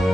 ใช่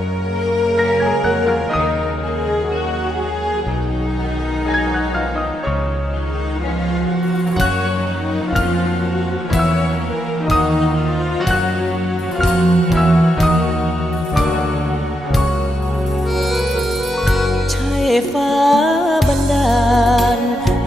ฟ้าบันดาล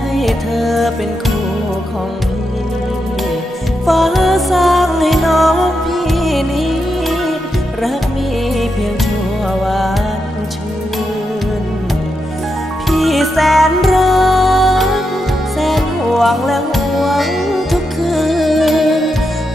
ให้เธอเป็นคู่ของพี่ ฟ้าสร้างให้น้องพี่นี้ รัก สนรัก แสนห่วงและห่วงทุกคืน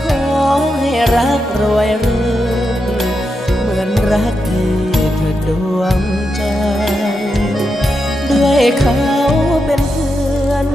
ขอให้รักรวยรื่นเหมือนรักที่เธอดวงใจ ด้วยเขาเป็นเพื่อน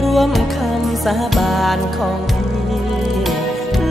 ร่วมคำสาบานของพี่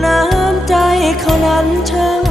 น้ำใจเขานั้นช่าง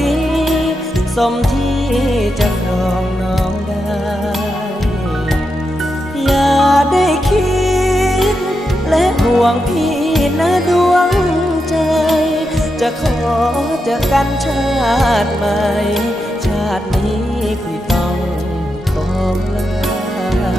ดี สมที่จะครองน้องได้ วงพี่นะดวงใจ จะขอจะกันชาติใหม่ ชาตินี้พี่ต้องของลา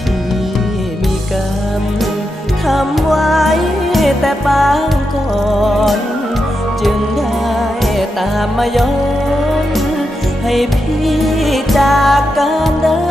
พี่มีกรรมทำไว้แต่ปางก่อน จึงได้ตามมาย้อนให้พี่จากกันได้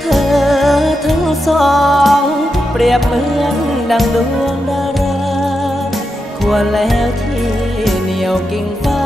เธอทั้งสอง รียบเหมือนดังดวงดารา ควรแล้วที่เหนียวกิ่งฟ้า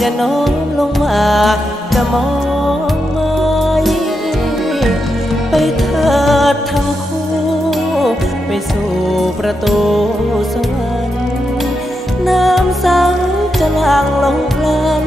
จะโน้มลงมาจะมองไหมไปเถิดทั้งคู่ ไปสู่ประตูสวรรค์น้ำสังจะลังลงพลัน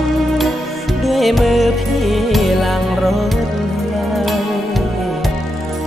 ด้วยมือพี่ลังรถ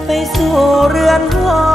ไปสู่เรือนหอ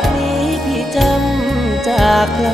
ตินี้พี่จำจากไกล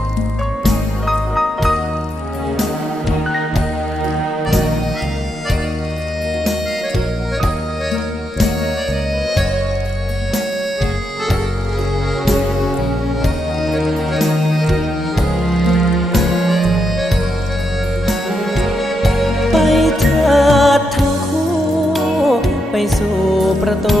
สู่ประตู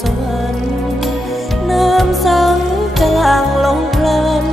สวรรค์น้ำสังจะหลังลงพลัน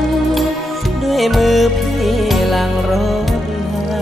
ด้วยมือพี่หลังรถให้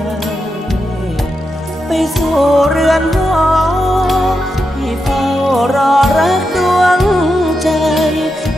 ไปสู่เรือนหอพี่เฝ้ารอรักดวงใจ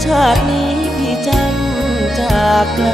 ชาตินี้พี่จำจากไกล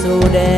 สู่แดน